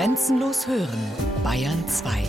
Grenzenlos hören, Bayern 2.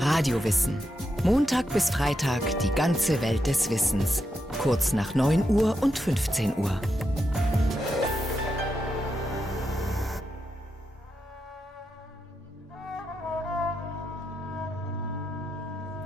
Radiowissen. Montag bis Freitag die ganze Welt des Wissens. Kurz nach 9 Uhr und 15 Uhr.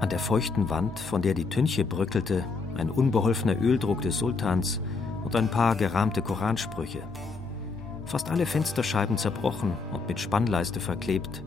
An der feuchten Wand, von der die Tünche bröckelte, ein unbeholfener Öldruck des Sultans und ein paar gerahmte Koransprüche. Fast alle Fensterscheiben zerbrochen und mit Spannleiste verklebt,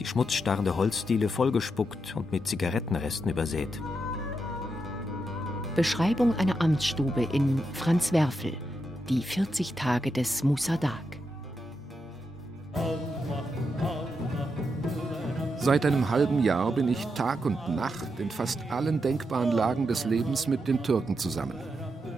die schmutzstarrende Holzdiele vollgespuckt und mit Zigarettenresten übersät. Beschreibung einer Amtsstube in Franz Werfel, die 40 Tage des Musadak. Seit einem halben Jahr bin ich Tag und Nacht in fast allen denkbaren Lagen des Lebens mit den Türken zusammen.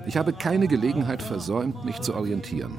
Ich habe keine Gelegenheit versäumt, mich zu orientieren.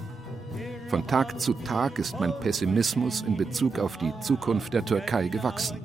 Von Tag zu Tag ist mein Pessimismus in Bezug auf die Zukunft der Türkei gewachsen.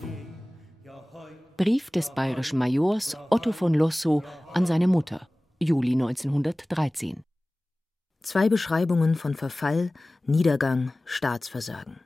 Brief des bayerischen Majors Otto von Lossow an seine Mutter, Juli 1913. Zwei Beschreibungen von Verfall, Niedergang, Staatsversagen.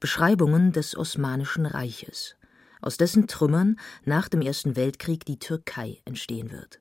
Beschreibungen des Osmanischen Reiches, aus dessen Trümmern nach dem Ersten Weltkrieg die Türkei entstehen wird.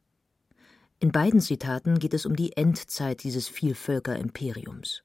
In beiden Zitaten geht es um die Endzeit dieses Vielvölkerimperiums.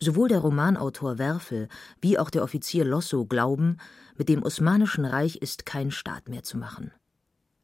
Sowohl der Romanautor Werfel wie auch der Offizier Lossow glauben, mit dem Osmanischen Reich ist kein Staat mehr zu machen.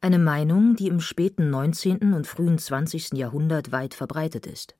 Eine Meinung, die im späten 19. und frühen 20. Jahrhundert weit verbreitet ist.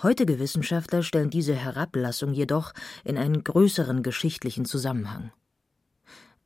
Heutige Wissenschaftler stellen diese Herablassung jedoch in einen größeren geschichtlichen Zusammenhang.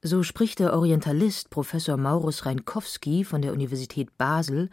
So spricht der Orientalist Professor Maurus Reinkowski von der Universität Basel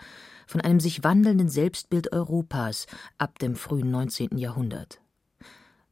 von einem sich wandelnden Selbstbild Europas ab dem frühen 19. Jahrhundert.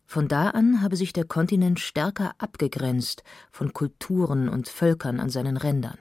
Von da an habe sich der Kontinent stärker abgegrenzt von Kulturen und Völkern an seinen Rändern.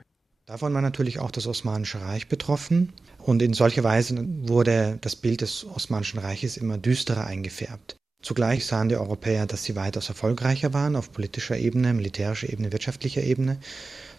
Davon war natürlich auch das Osmanische Reich betroffen. Und in solcher Weise wurde das Bild des Osmanischen Reiches immer düsterer eingefärbt. Zugleich sahen die Europäer, dass sie weitaus erfolgreicher waren auf politischer Ebene, militärischer Ebene, wirtschaftlicher Ebene,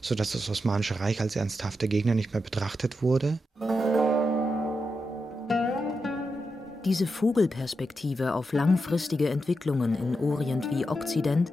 sodass das Osmanische Reich als ernsthafter Gegner nicht mehr betrachtet wurde. Diese Vogelperspektive auf langfristige Entwicklungen in Orient wie Okzident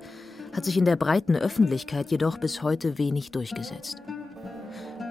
hat sich in der breiten Öffentlichkeit jedoch bis heute wenig durchgesetzt.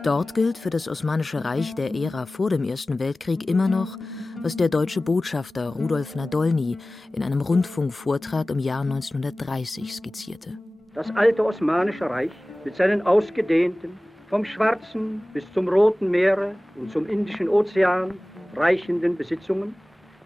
Dort gilt für das Osmanische Reich der Ära vor dem Ersten Weltkrieg immer noch, was der deutsche Botschafter Rudolf Nadolny in einem Rundfunkvortrag im Jahr 1930 skizzierte. Das alte Osmanische Reich mit seinen ausgedehnten, vom Schwarzen bis zum Roten Meere und zum Indischen Ozean reichenden Besitzungen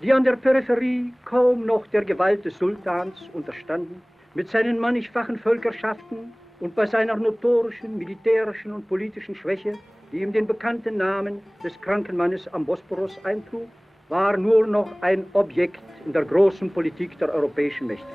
die an der Peripherie kaum noch der Gewalt des Sultans unterstanden, mit seinen mannigfachen Völkerschaften und bei seiner notorischen militärischen und politischen Schwäche, die ihm den bekannten Namen des kranken Mannes am Bosporus eintrug, war nur noch ein Objekt in der großen Politik der europäischen Mächte.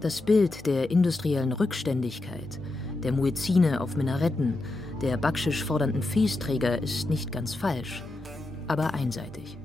Das Bild der industriellen Rückständigkeit, der Muezzine auf Minaretten, der Backschisch fordernden Feesträger ist nicht ganz falsch, aber einseitig.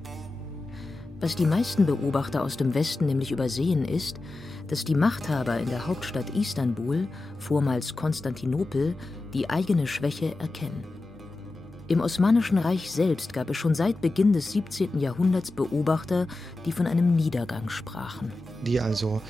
Was die meisten Beobachter aus dem Westen nämlich übersehen ist, dass die Machthaber in der Hauptstadt Istanbul, vormals Konstantinopel, die eigene Schwäche erkennen. Im Osmanischen Reich selbst gab es schon seit Beginn des 17. Jahrhunderts Beobachter, die von einem Niedergang sprachen. Die also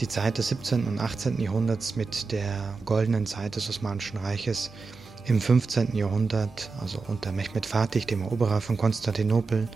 die Zeit des 17. und 18. Jahrhunderts mit der goldenen Zeit des Osmanischen Reiches im 15. Jahrhundert, also unter Mehmed Fatih, dem Eroberer von Konstantinopel,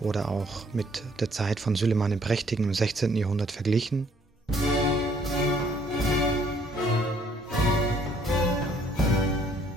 oder auch mit der Zeit von Süleyman dem Prächtigen im 16. Jahrhundert verglichen.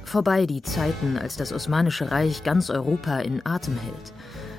Vorbei die Zeiten, als das Osmanische Reich ganz Europa in Atem hält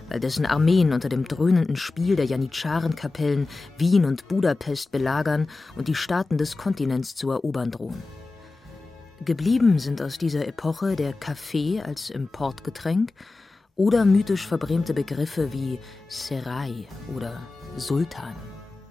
weil dessen Armeen unter dem dröhnenden Spiel der Janitscharenkapellen Wien und Budapest belagern und die Staaten des Kontinents zu erobern drohen. Geblieben sind aus dieser Epoche der Kaffee als Importgetränk oder mythisch verbrämte Begriffe wie Serai oder Sultan.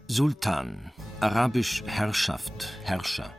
Sultan, arabisch Herrschaft, Herrscher.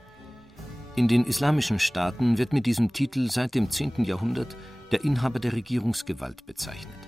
In den islamischen Staaten wird mit diesem Titel seit dem 10. Jahrhundert der Inhaber der Regierungsgewalt bezeichnet.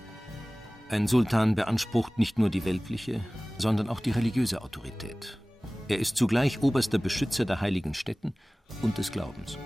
Ein Sultan beansprucht nicht nur die weltliche, sondern auch die religiöse Autorität. Er ist zugleich oberster Beschützer der heiligen Stätten und des Glaubens.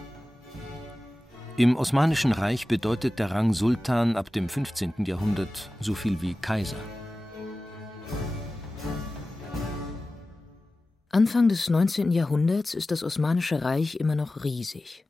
Im Osmanischen Reich bedeutet der Rang Sultan ab dem 15. Jahrhundert so viel wie Kaiser. Anfang des 19. Jahrhunderts ist das Osmanische Reich immer noch riesig.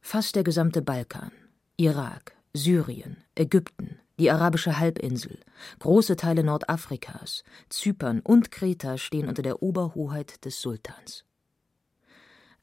Fast der gesamte Balkan, Irak, Syrien, Ägypten, die arabische Halbinsel, große Teile Nordafrikas, Zypern und Kreta stehen unter der Oberhoheit des Sultans.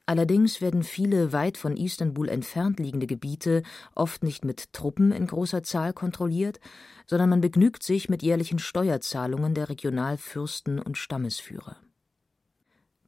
Allerdings werden viele weit von Istanbul entfernt liegende Gebiete oft nicht mit Truppen in großer Zahl kontrolliert, sondern man begnügt sich mit jährlichen Steuerzahlungen der Regionalfürsten und Stammesführer.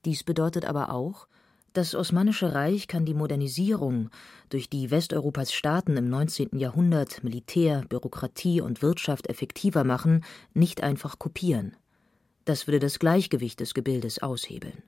Dies bedeutet aber auch, das Osmanische Reich kann die Modernisierung, durch die Westeuropas Staaten im 19. Jahrhundert Militär, Bürokratie und Wirtschaft effektiver machen, nicht einfach kopieren. Das würde das Gleichgewicht des Gebildes aushebeln.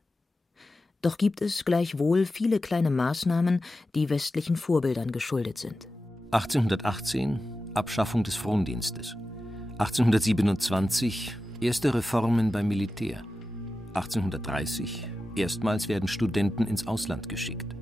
Doch gibt es gleichwohl viele kleine Maßnahmen, die westlichen Vorbildern geschuldet sind. 1818 Abschaffung des Frondienstes. 1827 erste Reformen beim Militär. 1830 Erstmals werden Studenten ins Ausland geschickt.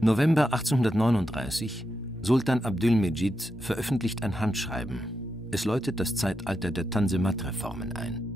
November 1839 Sultan Abdülmejid veröffentlicht ein Handschreiben. Es läutet das Zeitalter der Tanzimat-Reformen ein.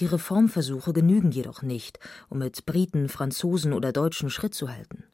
Die Reformversuche genügen jedoch nicht, um mit Briten, Franzosen oder Deutschen Schritt zu halten.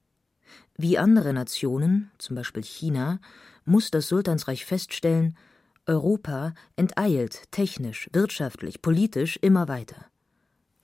Wie andere Nationen, zum Beispiel China, muss das Sultansreich feststellen, Europa enteilt technisch, wirtschaftlich, politisch immer weiter.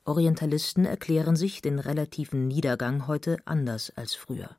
Orientalisten erklären sich den relativen Niedergang heute anders als früher.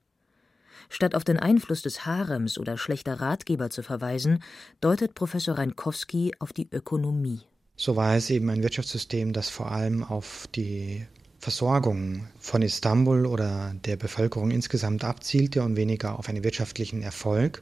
Statt auf den Einfluss des Harems oder schlechter Ratgeber zu verweisen, deutet Professor Reinkowski auf die Ökonomie. So war es eben ein Wirtschaftssystem, das vor allem auf die Versorgung von Istanbul oder der Bevölkerung insgesamt abzielte und weniger auf einen wirtschaftlichen Erfolg.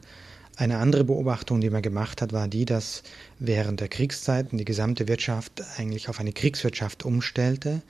Eine andere Beobachtung, die man gemacht hat, war die, dass während der Kriegszeiten die gesamte Wirtschaft eigentlich auf eine Kriegswirtschaft umstellte,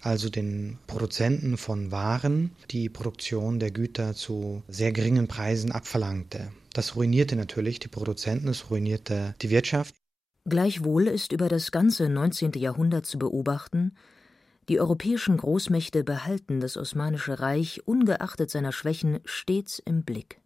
also den Produzenten von Waren die Produktion der Güter zu sehr geringen Preisen abverlangte. Das ruinierte natürlich die Produzenten, es ruinierte die Wirtschaft. Gleichwohl ist über das ganze 19. Jahrhundert zu beobachten, die europäischen Großmächte behalten das Osmanische Reich ungeachtet seiner Schwächen stets im Blick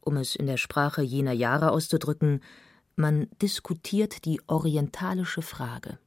um es in der Sprache jener Jahre auszudrücken, man diskutiert die orientalische Frage.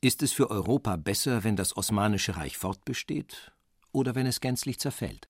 Ist es für Europa besser, wenn das Osmanische Reich fortbesteht oder wenn es gänzlich zerfällt?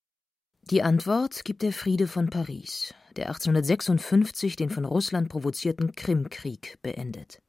Die Antwort gibt der Friede von Paris, der 1856 den von Russland provozierten Krimkrieg beendet.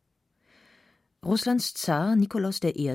Russlands Zar Nikolaus I.,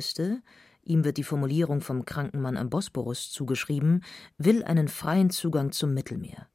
ihm wird die Formulierung vom kranken Mann am Bosporus zugeschrieben, will einen freien Zugang zum Mittelmeer.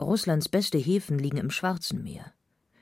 Russlands beste Häfen liegen im Schwarzen Meer.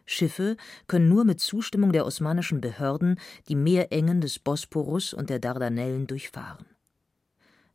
Schiffe können nur mit Zustimmung der osmanischen Behörden die Meerengen des Bosporus und der Dardanellen durchfahren.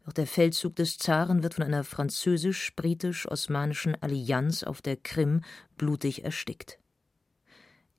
Doch der Feldzug des Zaren wird von einer französisch-britisch-osmanischen Allianz auf der Krim blutig erstickt.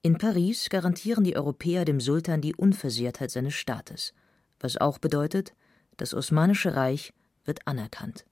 In Paris garantieren die Europäer dem Sultan die Unversehrtheit seines Staates, was auch bedeutet, das Osmanische Reich wird anerkannt.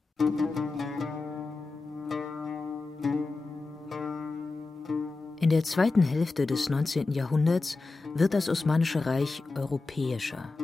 In der zweiten Hälfte des 19. Jahrhunderts wird das Osmanische Reich europäischer.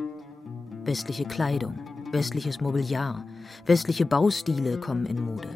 Westliche Kleidung, westliches Mobiliar, westliche Baustile kommen in Mode.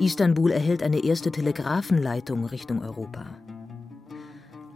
Istanbul erhält eine erste Telegrafenleitung Richtung Europa.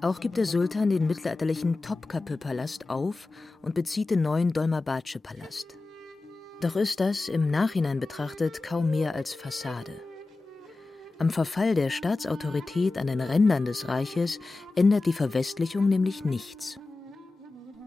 Auch gibt der Sultan den mittelalterlichen Topkapı-Palast auf und bezieht den neuen Dolmabahce-Palast. Doch ist das im Nachhinein betrachtet kaum mehr als Fassade. Am Verfall der Staatsautorität an den Rändern des Reiches ändert die Verwestlichung nämlich nichts.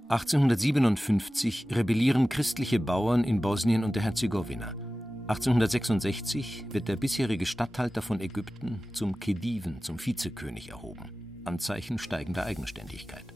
1857 rebellieren christliche Bauern in Bosnien und der Herzegowina. 1866 wird der bisherige Statthalter von Ägypten zum Khediven, zum Vizekönig erhoben. Anzeichen steigender Eigenständigkeit.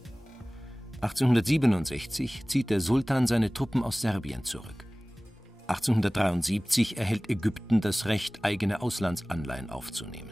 1867 zieht der Sultan seine Truppen aus Serbien zurück. 1873 erhält Ägypten das Recht, eigene Auslandsanleihen aufzunehmen.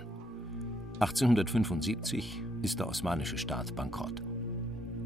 1875 ist der osmanische Staat bankrott.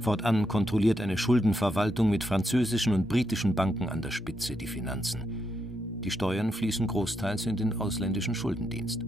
Fortan kontrolliert eine Schuldenverwaltung mit französischen und britischen Banken an der Spitze die Finanzen. Die Steuern fließen großteils in den ausländischen Schuldendienst.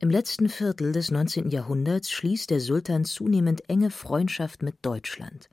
Im letzten Viertel des 19. Jahrhunderts schließt der Sultan zunehmend enge Freundschaft mit Deutschland.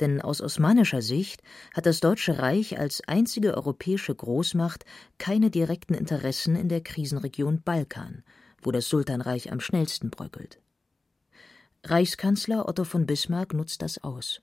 Denn aus osmanischer Sicht hat das Deutsche Reich als einzige europäische Großmacht keine direkten Interessen in der Krisenregion Balkan, wo das Sultanreich am schnellsten bröckelt. Reichskanzler Otto von Bismarck nutzt das aus.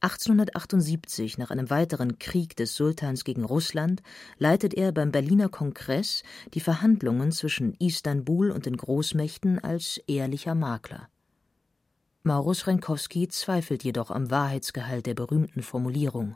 1878, nach einem weiteren Krieg des Sultans gegen Russland, leitet er beim Berliner Kongress die Verhandlungen zwischen Istanbul und den Großmächten als ehrlicher Makler. Maurus Renkowski zweifelt jedoch am Wahrheitsgehalt der berühmten Formulierung.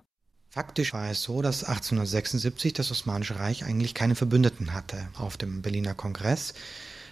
Faktisch war es so, dass 1876 das Osmanische Reich eigentlich keine Verbündeten hatte auf dem Berliner Kongress.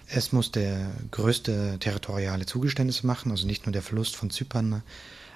Es musste größte territoriale Zugeständnisse machen, also nicht nur der Verlust von Zypern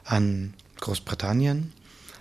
an Großbritannien,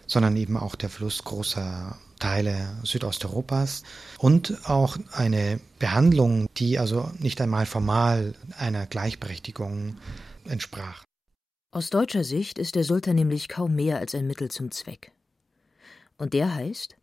sondern eben auch der Fluss großer Teile Südosteuropas und auch eine Behandlung, die also nicht einmal formal einer Gleichberechtigung entsprach. Aus deutscher Sicht ist der Sultan nämlich kaum mehr als ein Mittel zum Zweck. Und der heißt,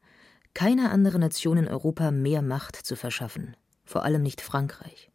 keiner anderen Nation in Europa mehr Macht zu verschaffen, vor allem nicht Frankreich.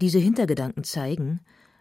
Diese Hintergedanken zeigen,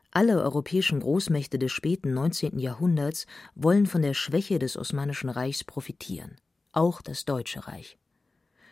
alle europäischen Großmächte des späten 19. Jahrhunderts wollen von der Schwäche des Osmanischen Reichs profitieren, auch das Deutsche Reich.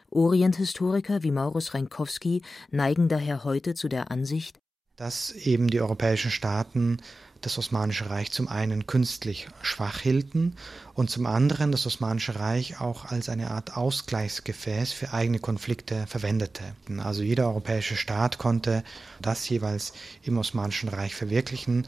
Orienthistoriker wie Maurus Reinkowski neigen daher heute zu der Ansicht, dass eben die europäischen Staaten das Osmanische Reich zum einen künstlich schwach hielten und zum anderen das Osmanische Reich auch als eine Art Ausgleichsgefäß für eigene Konflikte verwendete. Also jeder europäische Staat konnte das jeweils im Osmanischen Reich verwirklichen,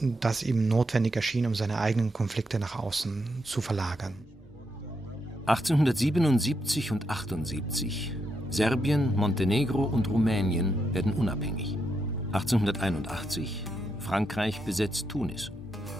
das ihm notwendig erschien, um seine eigenen Konflikte nach außen zu verlagern. 1877 und 78 Serbien, Montenegro und Rumänien werden unabhängig. 1881 Frankreich besetzt Tunis.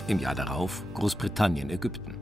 Im Jahr darauf Großbritannien Ägypten.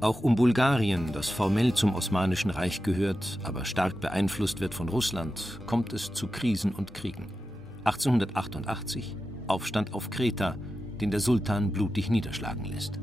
Auch um Bulgarien, das formell zum Osmanischen Reich gehört, aber stark beeinflusst wird von Russland, kommt es zu Krisen und Kriegen. 1888 Aufstand auf Kreta, den der Sultan blutig niederschlagen lässt.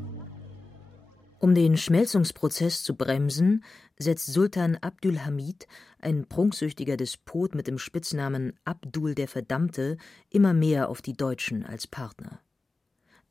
Um den Schmelzungsprozess zu bremsen, setzt Sultan Abdülhamid, ein prunksüchtiger Despot mit dem Spitznamen Abdul der Verdammte, immer mehr auf die Deutschen als Partner.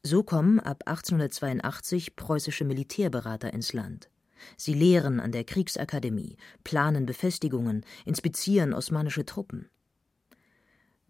So kommen ab 1882 preußische Militärberater ins Land. Sie lehren an der Kriegsakademie, planen Befestigungen, inspizieren osmanische Truppen.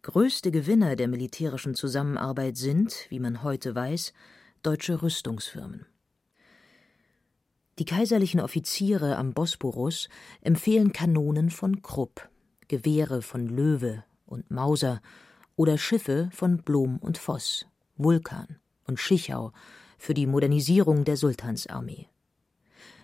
Größte Gewinner der militärischen Zusammenarbeit sind, wie man heute weiß, deutsche Rüstungsfirmen. Die kaiserlichen Offiziere am Bosporus empfehlen Kanonen von Krupp, Gewehre von Löwe und Mauser oder Schiffe von Blom und Voss, Vulkan und Schichau für die Modernisierung der Sultansarmee.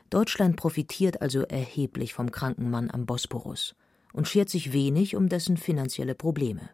Deutschland profitiert also erheblich vom kranken Mann am Bosporus und schert sich wenig um dessen finanzielle Probleme.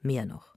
Mehr noch.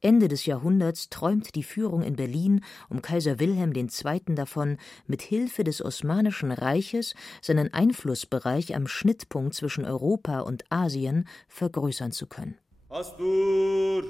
Ende des Jahrhunderts träumt die Führung in Berlin um Kaiser Wilhelm II. davon, mit Hilfe des Osmanischen Reiches seinen Einflussbereich am Schnittpunkt zwischen Europa und Asien vergrößern zu können. Astur!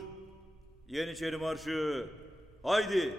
Yeniçeri Marşı! Haydi!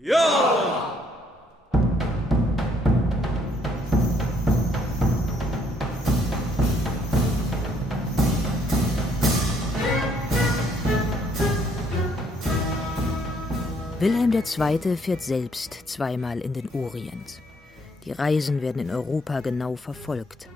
Ja! Wilhelm II. fährt selbst zweimal in den Orient. Die Reisen werden in Europa genau verfolgt.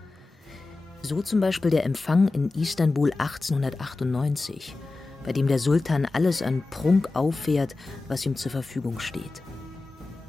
So zum Beispiel der Empfang in Istanbul 1898, bei dem der Sultan alles an Prunk auffährt, was ihm zur Verfügung steht.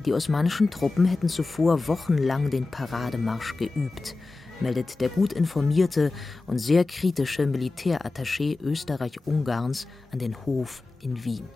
Die osmanischen Truppen hätten zuvor wochenlang den Parademarsch geübt, meldet der gut informierte und sehr kritische Militärattaché Österreich-Ungarns an den Hof in Wien.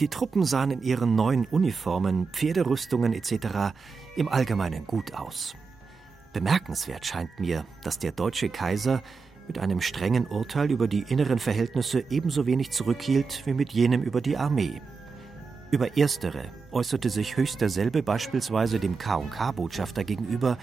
Die Truppen sahen in ihren neuen Uniformen, Pferderüstungen etc. im Allgemeinen gut aus. Bemerkenswert scheint mir, dass der deutsche Kaiser mit einem strengen Urteil über die inneren Verhältnisse ebenso wenig zurückhielt wie mit jenem über die Armee. Über erstere äußerte sich höchst derselbe beispielsweise dem K&K-Botschafter gegenüber,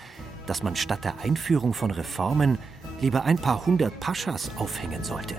dass man statt der Einführung von Reformen lieber ein paar hundert Paschas aufhängen sollte.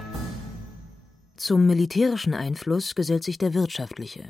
Zum militärischen Einfluss gesellt sich der wirtschaftliche.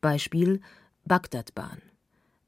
Beispiel Bagdadbahn,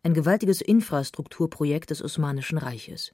ein gewaltiges Infrastrukturprojekt des Osmanischen Reiches.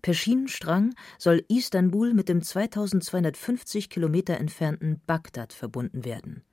Per Schienenstrang soll Istanbul mit dem 2250 Kilometer entfernten Bagdad verbunden werden.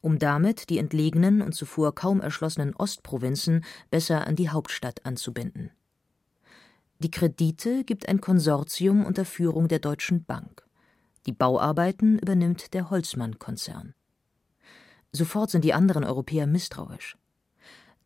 um damit die entlegenen und zuvor kaum erschlossenen Ostprovinzen besser an die Hauptstadt anzubinden. Die Kredite gibt ein Konsortium unter Führung der Deutschen Bank. Die Bauarbeiten übernimmt der Holzmann-Konzern. Sofort sind die anderen Europäer misstrauisch.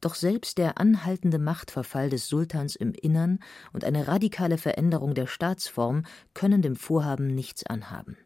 Doch selbst der anhaltende Machtverfall des Sultans im Innern und eine radikale Veränderung der Staatsform können dem Vorhaben nichts anhaben.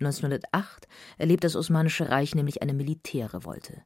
1908 erlebt das Osmanische Reich nämlich eine Militärrevolte.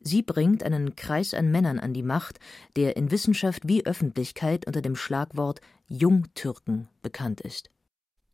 Sie bringt einen Kreis an Männern an die Macht, der in Wissenschaft wie Öffentlichkeit unter dem Schlagwort Jungtürken bekannt ist.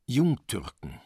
Jungtürken.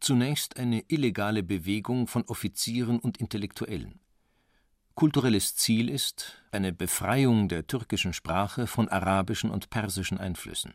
Zunächst eine illegale Bewegung von Offizieren und Intellektuellen. Kulturelles Ziel ist eine Befreiung der türkischen Sprache von arabischen und persischen Einflüssen.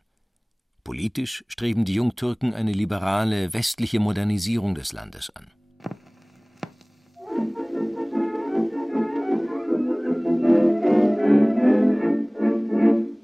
Politisch streben die Jungtürken eine liberale westliche Modernisierung des Landes an.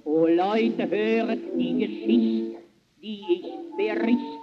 O Leute, höret die Geschichte, die ich bericht,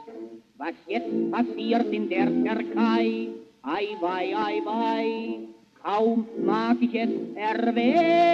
was jetzt passiert in der Türkei. Ei, wei, ei, wei. Kaum mag ich es erwähnen,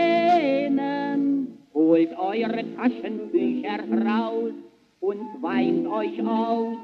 holt eure Taschenbücher raus und weint euch aus.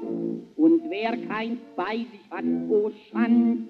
Und wer keins bei sich hat, o Schand,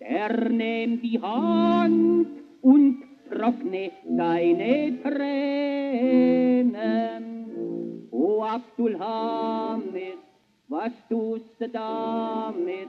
der nimmt die Hand und trockne deine Tränen. O Abdul Hamid, was tust du damit?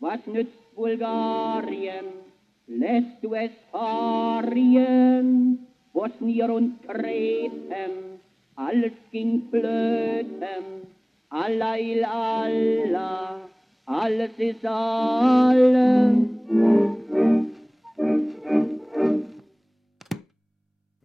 Was nützt Bulgarien? lässt du es fahren, Bosnier und Kreten, alles ging flöten, Allah il Allah, alles ist alles.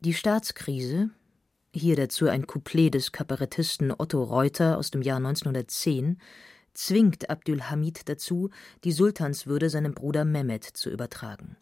Die Staatskrise, hier dazu ein Couplet des Kabarettisten Otto Reuter aus dem Jahr 1910, zwingt Abdülhamid dazu, die Sultanswürde seinem Bruder Mehmed zu übertragen.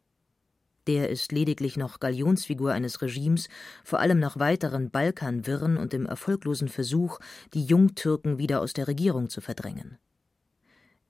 Der ist lediglich noch Galionsfigur eines Regimes, vor allem nach weiteren Balkanwirren und dem erfolglosen Versuch, die Jungtürken wieder aus der Regierung zu verdrängen.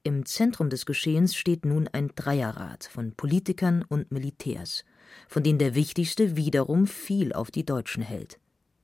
Im Zentrum des Geschehens steht nun ein Dreierrat von Politikern und Militärs, von denen der wichtigste wiederum viel auf die Deutschen hält: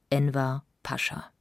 Enver Pascha.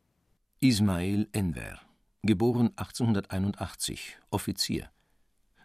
Ismail Enver geboren 1881, Offizier.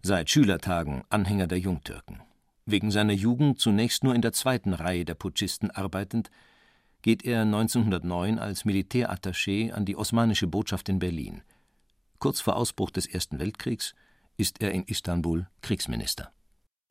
Seit Schülertagen Anhänger der Jungtürken. Wegen seiner Jugend zunächst nur in der zweiten Reihe der Putschisten arbeitend, geht er 1909 als Militärattaché an die osmanische Botschaft in Berlin. Kurz vor Ausbruch des Ersten Weltkriegs ist er in Istanbul Kriegsminister.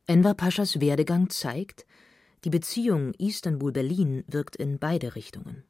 Enver Paschas Werdegang zeigt, die Beziehung Istanbul-Berlin wirkt in beide Richtungen.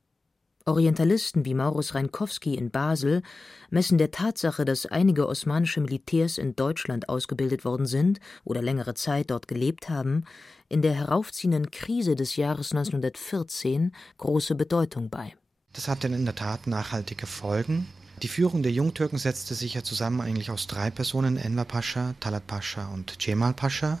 Orientalisten wie Maurus Reinkowski in Basel messen der Tatsache, dass einige osmanische Militärs in Deutschland ausgebildet worden sind oder längere Zeit dort gelebt haben, in der heraufziehenden Krise des Jahres 1914 große Bedeutung bei. Das hatte in der Tat nachhaltige Folgen. Die Führung der Jungtürken setzte sich ja zusammen eigentlich aus drei Personen, Enver Pascha, Talat Pascha und Cemal Pascha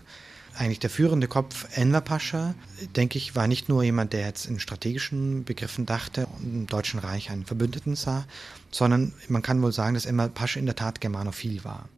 eigentlich der führende Kopf Enver Pascha, denke ich, war nicht nur jemand, der jetzt in strategischen Begriffen dachte und im Deutschen Reich einen Verbündeten sah, sondern man kann wohl sagen, dass Enver Pascha in der Tat Germanophil war.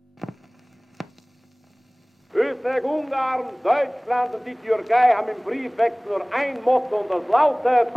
Österreich, Ungarn, Deutschland und die Türkei haben im Briefwechsel nur ein Motto und das lautet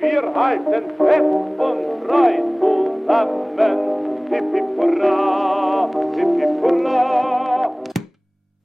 Wir halten fest und treu zusammen. Hip, hip, hurra, hip, hip.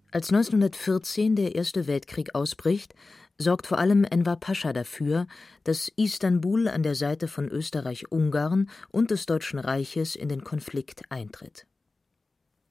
Als 1914 der Erste Weltkrieg ausbricht, sorgt vor allem Enver Pascha dafür, dass Istanbul an der Seite von Österreich-Ungarn und des Deutschen Reiches in den Konflikt eintritt.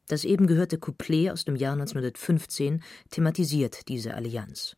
Das eben gehörte Couplet aus dem Jahr 1915 thematisiert diese Allianz.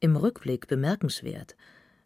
Im Rückblick bemerkenswert,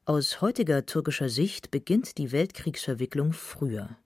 aus heutiger türkischer Sicht beginnt die Weltkriegsverwicklung früher.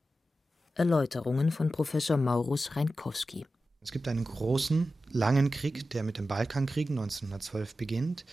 Erläuterungen von Professor Maurus Reinkowski es gibt einen großen, langen Krieg, der mit dem Balkankrieg 1912 beginnt,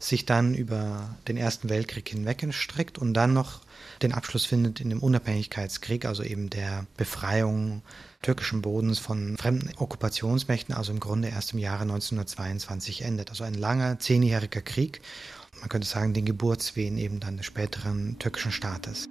sich dann über den Ersten Weltkrieg hinweg erstreckt und dann noch den Abschluss findet in dem Unabhängigkeitskrieg, also eben der Befreiung türkischen Bodens von fremden Okkupationsmächten, also im Grunde erst im Jahre 1922 endet. Also ein langer, zehnjähriger Krieg. Man könnte sagen, den Geburtswehen eben dann des späteren türkischen Staates.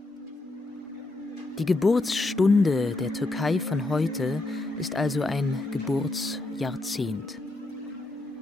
Die Geburtsstunde der Türkei von heute ist also ein Geburtsjahrzehnt.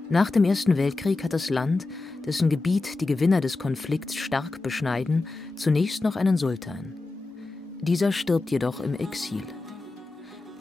Nach dem Ersten Weltkrieg hat das Land, dessen Gebiet die Gewinner des Konflikts stark beschneiden, zunächst noch einen Sultan. Dieser stirbt jedoch im Exil.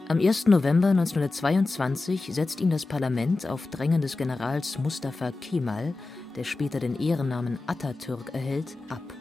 Am 1. November 1922 setzt ihn das Parlament auf Drängen des Generals Mustafa Kemal, der später den Ehrennamen Atatürk erhält, ab.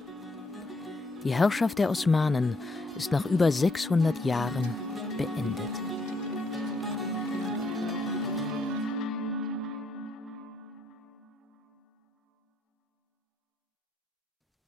Die Herrschaft der Osmanen ist nach über 600 Jahren beendet.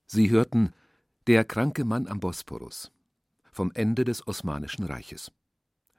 Sie hörten Der kranke Mann am Bosporus vom Ende des Osmanischen Reiches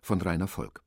von Rainer Volk.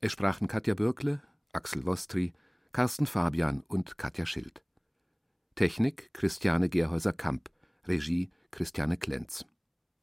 Es sprachen Katja Bürkle, Axel Wostri, Carsten Fabian und Katja Schild. Technik Christiane Gerhäuser-Kamp, Regie Christiane Klenz.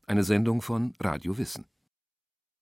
Eine Sendung von Radio Wissen.